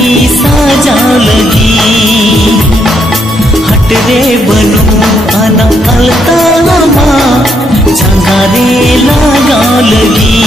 रासी साजाव लगी। हट रे बनू आना अलता अलतामा झंगारे लागा। लगी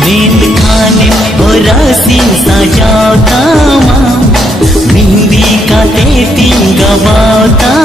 मेन खाने और रासी साजाव तामा मिंदी का तेती गवाव तामा